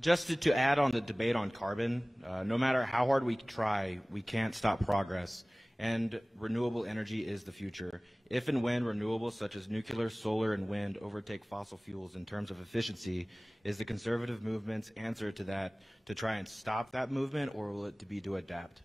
just to, to add on the debate on carbon, uh, no matter how hard we try, we can't stop progress. And renewable energy is the future. If and when renewables such as nuclear, solar, and wind overtake fossil fuels in terms of efficiency, is the conservative movement's answer to that to try and stop that movement, or will it be to adapt?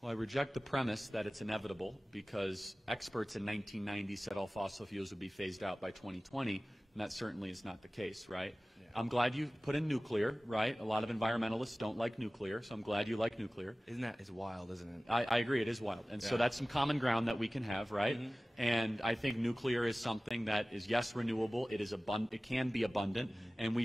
Well, I reject the premise that it's inevitable because experts in 1990 said all fossil fuels would be phased out by 2020, and that certainly is not the case, right? I'm glad you put in nuclear, right? A lot of environmentalists don't like nuclear, so I'm glad you like nuclear. Isn't that is wild, isn't it? I, I, agree, it is wild. And yeah. so that's some common ground that we can have, right? Mm-hmm. And I think nuclear is something that is, yes, renewable, it, is abund- it can be abundant, mm-hmm. and we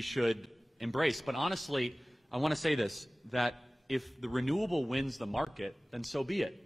should embrace. But honestly, I want to say this, that if the renewable wins the market, then so be it.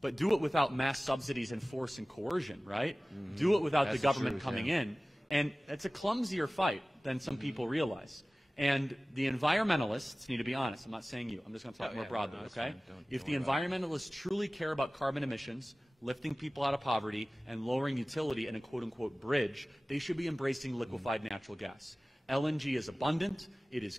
But do it without mass subsidies and force and coercion, right? Mm-hmm. Do it without That's the government the truth, coming yeah. in. And it's a clumsier fight than some mm-hmm. people realize. And the environmentalists need to be honest. I'm not saying you. I'm just going to talk oh, more yeah, broadly, no, okay? If the environmentalists truly care about carbon emissions, lifting people out of poverty, and lowering utility in a quote-unquote bridge, they should be embracing liquefied mm-hmm. natural gas. LNG is abundant. It is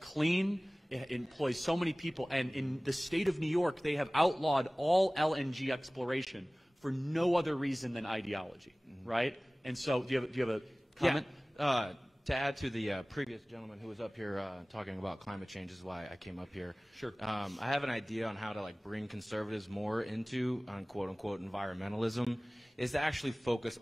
clean it employs so many people. And in the state of New York, they have outlawed all LNG exploration for no other reason than ideology, mm-hmm. right? And so, do you have, do you have a comment? Yeah. Uh, to add to the uh, previous gentleman who was up here uh, talking about climate change is why I came up here. Sure. Um, I have an idea on how to like bring conservatives more into on quote unquote environmentalism is to actually focus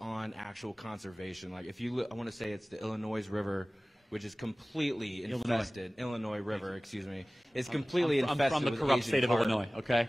on actual conservation. Like if you, I want to say it's the Illinois River which is completely infested. Illinois, Illinois River, excuse me, is completely I'm, I'm, infested. I'm from the corrupt Asian state of Illinois. Okay.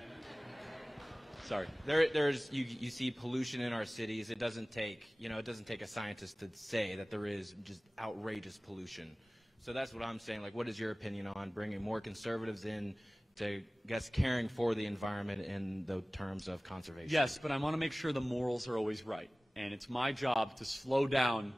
Sorry. There, there's you, you see pollution in our cities. It doesn't take you know it doesn't take a scientist to say that there is just outrageous pollution. So that's what I'm saying. Like, what is your opinion on bringing more conservatives in to guess caring for the environment in the terms of conservation? Yes, but I want to make sure the morals are always right, and it's my job to slow down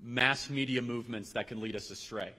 mass media movements that can lead us astray.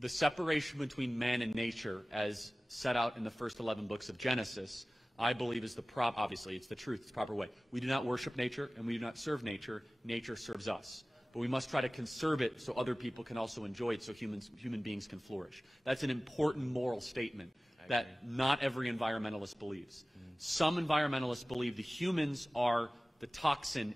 The separation between man and nature, as set out in the first 11 books of Genesis, I believe is the prop, obviously, it's the truth, it's the proper way. We do not worship nature and we do not serve nature. Nature serves us. But we must try to conserve it so other people can also enjoy it so humans, human beings can flourish. That's an important moral statement that not every environmentalist believes. Mm. Some environmentalists believe the humans are the toxin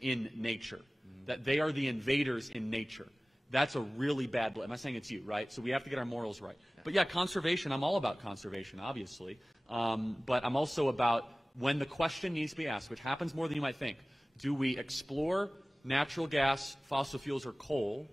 in nature that they are the invaders in nature. That's a really bad. I'm not saying it's you, right? So we have to get our morals right. But yeah, conservation. I'm all about conservation, obviously. Um, but I'm also about when the question needs to be asked, which happens more than you might think. Do we explore natural gas, fossil fuels, or coal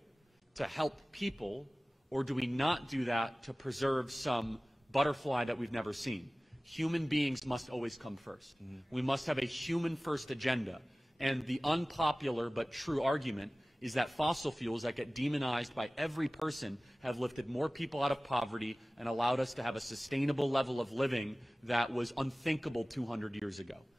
to help people, or do we not do that to preserve some butterfly that we've never seen? Human beings must always come 1st mm-hmm. We must have a human first agenda. And the unpopular but true argument is that fossil fuels that get demonized by every person have lifted more people out of poverty and allowed us to have a sustainable level of living that was unthinkable 200 years ago.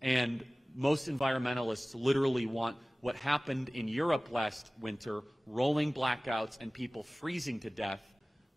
And most environmentalists literally want what happened in Europe last winter, rolling blackouts and people freezing to death,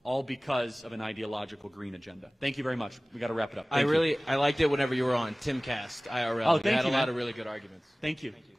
all because of an ideological green agenda. Thank you very much. We got to wrap it up. Thank I really, you. I liked it whenever you were on Timcast IRL. Oh, thank you. had a lot of really good arguments. Thank you. Thank you.